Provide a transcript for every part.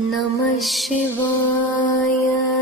नमः शिवाय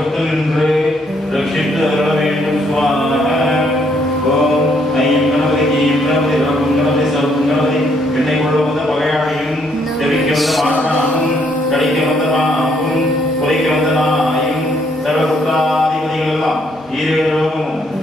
ஆபத்து என்று ரட்சித்து அருள வேண்டும் சுவாக. ஓம் ஐயம் கணபதி ஐயம் கணபதி ரகும் கணபதி சர்வம் கணபதி என்னை கொள்ள வந்த பகையாளையும் தெரிவிக்க வந்த மாற்றாகும் கடிக்க வந்த நாகும் குறைக்க வந்த நாயும் சர்வகுத்தாதிபதிகள் எல்லாம் ஈரேழு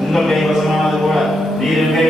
உங்கள் கைவசமானது போல நீரின் கை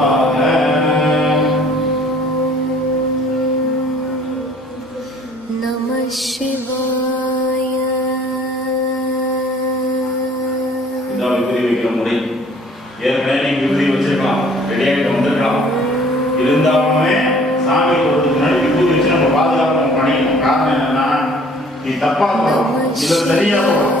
நீ தப்பா போகணும் இல்ல சரியா போகணும்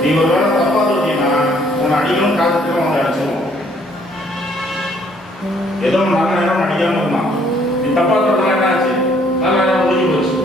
நீ ஒரு வேளை தப்பா தொட்டீங்கன்னா உன்னை அடிக்கணும் காலத்துக்கு உன்னை அடிச்சிருவோம் ஏதோ ஒரு நல்ல நேரம் அடிக்காம இருந்தான் நீ தப்பா தொட்டா என்ன ஆச்சு நல்ல நேரம் முடிஞ்சு போச்சு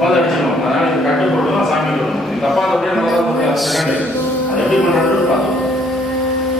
வந்து அடிச்சிடும் அதனால இது கட்டுப்பட்டு தான் சாமி கொடுக்கணும் நீ தப்பா தொட்டியா நல்லா தொட்டியா செகண்ட் அது எப்படி பண்றது பார்த்தோம்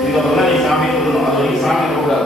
இதுக்கப்புறம் தான் நீ சாமி கொடுக்கணும் அது வரைக்கும் சாமி கூடாது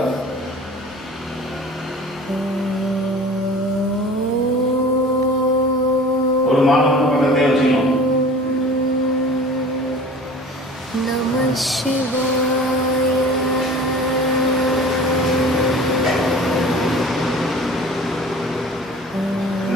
ஒரு மாதத்துக்கு பக்கத்தே வச்சுக்கணும் நம சிவாய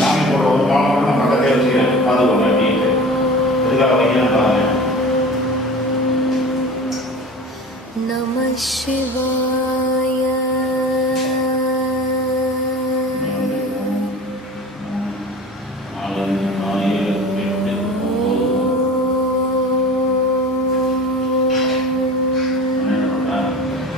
சாமி போடுற ஒரு மாதம் கூட பக்கத்தே வச்சுக்கிறேன் பார்த்துக்கோங்க அப்படின்ட்டு எதுக்காக வைக்கிறேன் பாருங்க நம சிவாய Hallelujah.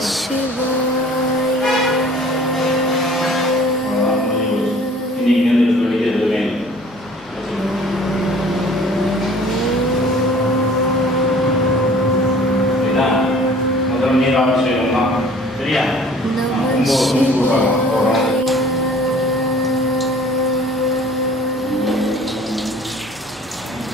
с 望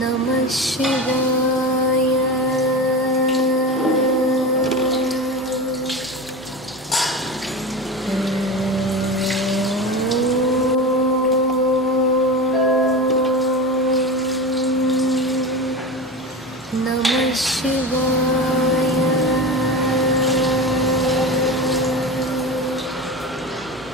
नमः शिवाय।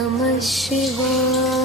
नमः शिवाय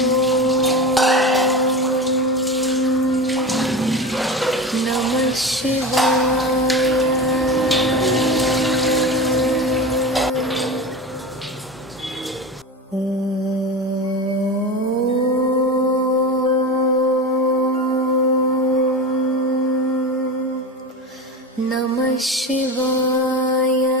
Yeah.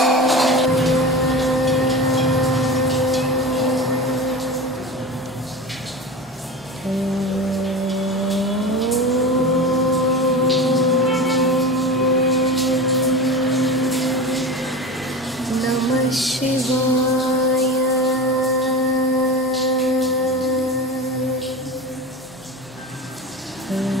Mm-hmm.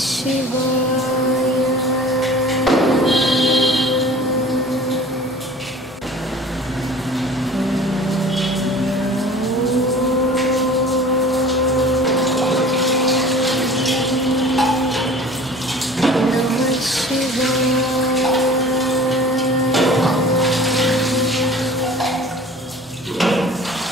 希望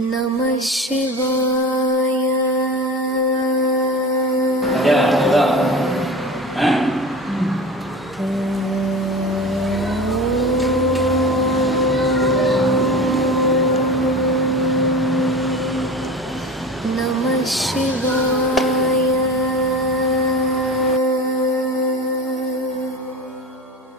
नमश्री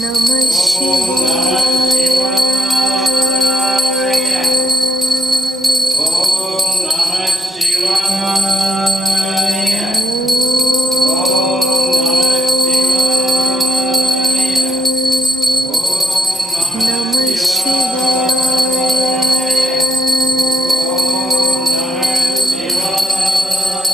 no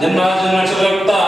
जन्माजन्म से लगता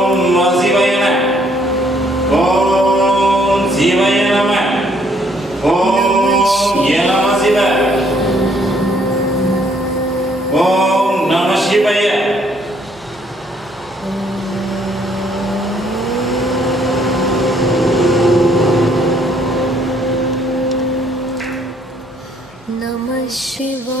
希望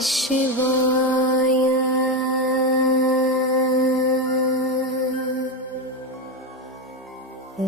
शिवाय। ॐ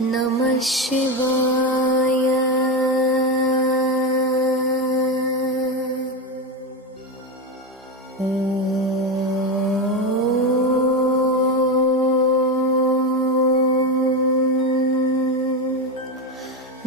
नमः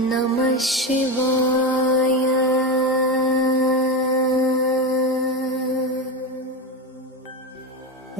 नमः शिवाय।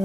ॐ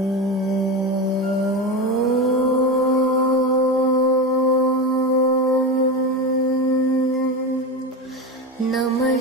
नमः